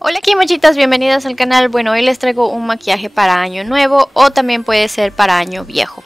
Hola aquí mochitas, bienvenidas al canal. Bueno, hoy les traigo un maquillaje para año nuevo o también puede ser para año viejo.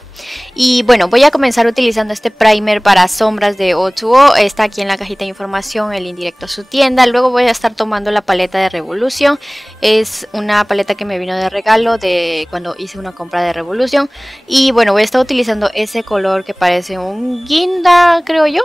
Y bueno, voy a comenzar utilizando este primer para sombras de O2O. Está aquí en la cajita de información, el indirecto a su tienda. Luego voy a estar tomando la paleta de Revolution. Es una paleta que me vino de regalo de cuando hice una compra de Revolution. Y bueno, voy a estar utilizando ese color que parece un guinda, creo yo.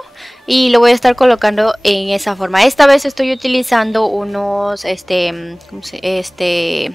Y lo voy a estar colocando en esa forma. Esta vez estoy utilizando unos, este, ¿cómo se- este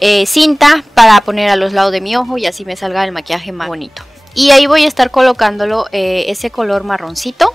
eh, cinta para poner a los lados de mi ojo y así me salga el maquillaje más bonito. Y ahí voy a estar colocándolo eh, ese color marroncito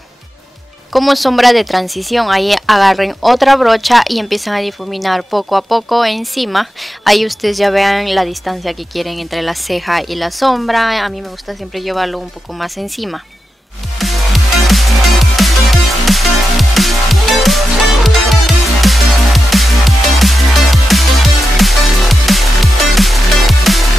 como sombra de transición. Ahí agarren otra brocha y empiezan a difuminar poco a poco encima. Ahí ustedes ya vean la distancia que quieren entre la ceja y la sombra. A mí me gusta siempre llevarlo un poco más encima.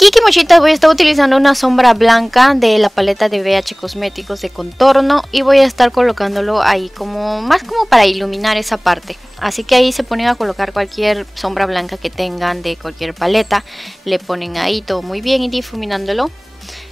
Aquí Kimochitas voy a estar utilizando una sombra blanca de la paleta de BH Cosméticos de contorno y voy a estar colocándolo ahí como más como para iluminar esa parte. Así que ahí se ponen a colocar cualquier sombra blanca que tengan de cualquier paleta, le ponen ahí todo muy bien y difuminándolo.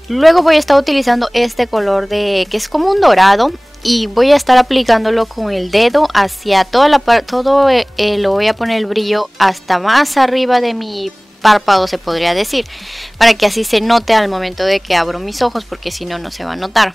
Luego voy a estar utilizando este color de que es como un dorado y voy a estar aplicándolo con el dedo hacia toda la parte, todo eh, eh, lo voy a poner el brillo hasta más arriba de mi párpado se podría decir, para que así se note al momento de que abro mis ojos porque si no no se va a notar.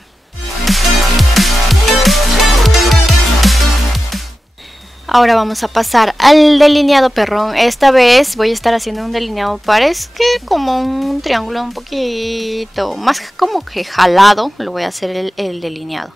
Ahora vamos a pasar al delineado perrón. Esta vez voy a estar haciendo un delineado, parece que como un triángulo un poquito más como que jalado. Lo voy a hacer el, el delineado.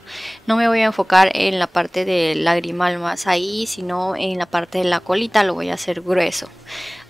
No me voy a enfocar en la parte del lagrimal más ahí, sino en la parte de la colita lo voy a hacer grueso.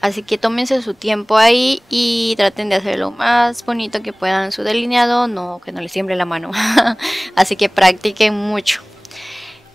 Así que tómense su tiempo ahí y traten de hacer lo más bonito que puedan su delineado, no que no les tiemble la mano. Así que practiquen mucho.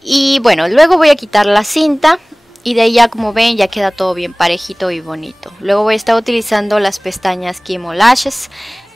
Y bueno, luego voy a quitar la cinta y de ahí ya como ven ya queda todo bien parejito y bonito. Luego voy a estar utilizando las pestañas Kimo Lashes.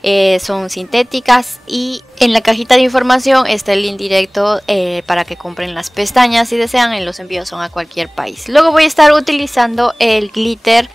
eh, son sintéticas y en la cajita de información está el link directo eh, para que compren las pestañas si desean y los envíos son a cualquier país. Luego voy a estar utilizando el glitter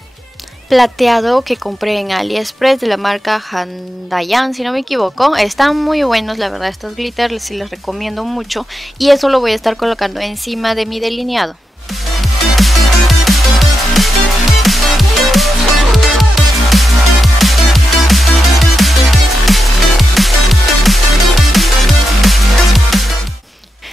plateado que compré en AliExpress de la marca Handayan, si no me equivoco. Están muy buenos, la verdad, estos glitters sí les recomiendo mucho. Y eso lo voy a estar colocando encima de mi delineado.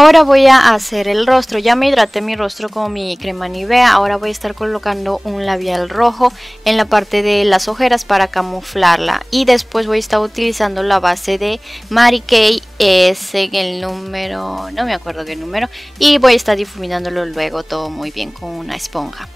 Ahora voy a hacer el rostro. Ya me hidraté mi rostro con mi crema Nivea. Ahora voy a estar colocando un labial rojo en la parte de las ojeras para camuflarla. Y después voy a estar utilizando la base de Mary Kay. Es en el número... no me acuerdo qué número. Y voy a estar difuminándolo luego todo muy bien con una esponja.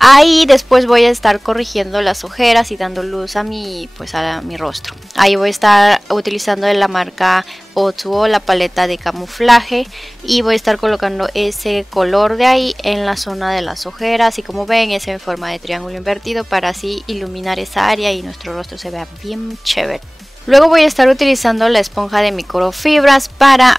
Ahí después voy a estar corrigiendo las ojeras y dando luz a mi, pues a mi rostro. Ahí voy a estar utilizando la marca O2O la paleta de camuflaje y voy a estar colocando ese color de ahí en la zona de las ojeras y como ven es en forma de triángulo invertido para así iluminar esa área y nuestro rostro se vea bien chévere. Luego voy a estar utilizando la esponja de microfibras para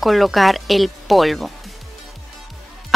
colocar el polvo.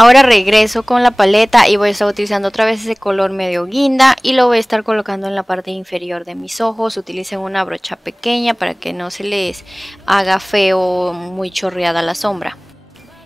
Ahora regreso con la paleta y voy a estar utilizando otra vez ese color medio guinda y lo voy a estar colocando en la parte inferior de mis ojos. Utilicen una brocha pequeña para que no se les haga feo muy chorreada la sombra.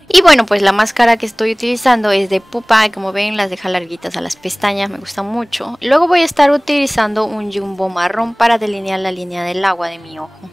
Y bueno, pues la máscara que estoy utilizando es de pupa, como ven las deja larguitas a las pestañas, me gusta mucho. Luego voy a estar utilizando un jumbo marrón para delinear la línea del agua de mi ojo.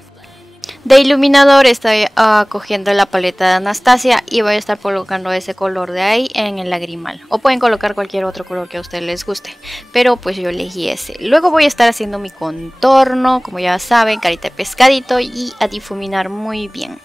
De iluminador estoy uh, cogiendo la paleta de Anastasia y voy a estar colocando ese color de ahí en el lagrimal. O pueden colocar cualquier otro color que a ustedes les guste. Pero pues yo elegí ese. Luego voy a estar haciendo mi contorno, como ya saben, carita de pescadito y a difuminar muy bien.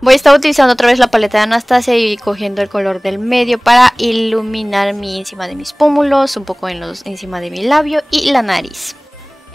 Voy a estar utilizando otra vez la paleta de Anastasia y cogiendo el color del medio para iluminar mi encima de mis pómulos, un poco en los, encima de mi labio y la nariz.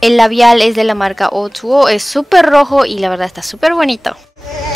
El labial es de la marca O2O, es súper rojo y la verdad está súper bonito.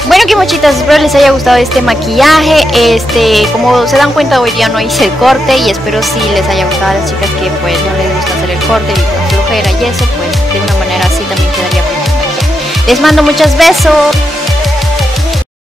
Bueno, que mochitas, espero les haya gustado este maquillaje. Este, como se dan cuenta, hoy día no hice el corte y espero si les haya gustado a las chicas que pues no les gusta hacer el corte y ojera y eso pues de una manera así también quedaría bien. Les mando muchos besos.